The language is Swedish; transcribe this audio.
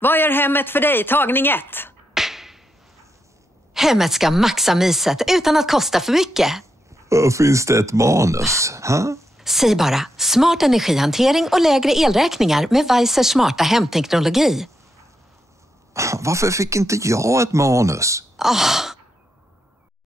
Vad gör hemmet för dig? Tagning 1. Hemmet ska maxa myset utan att kosta för mycket. Finns det ett manus? Ha? Säg bara smart energihantering och lägre elräkningar med Weisers smarta hemteknologi. Varför fick inte jag ett manus? Ah,